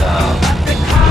up.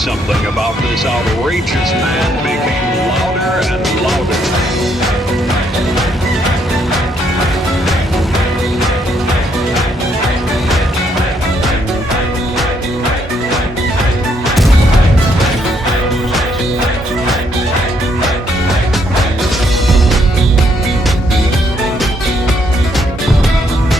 something about this outrageous man.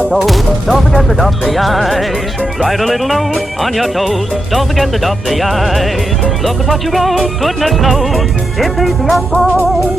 Your toes. Don't forget to dot the I. Write a little note on your toes. Don't forget to dot the I. Look at what you wrote. Goodness knows it's easy as pie.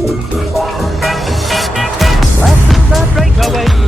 Let's the breakaway.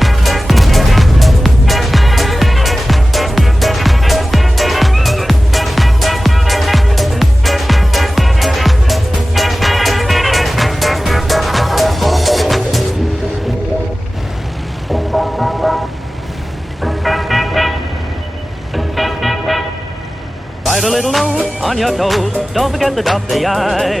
little note on your toes, don't forget to dot the I.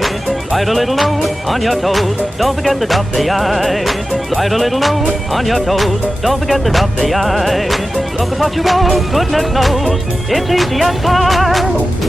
Write a little note on your toes, don't forget to dot the I. Write a little note on your toes, don't forget to dot the I. Look at what you wrote, goodness knows, it's easy as pie.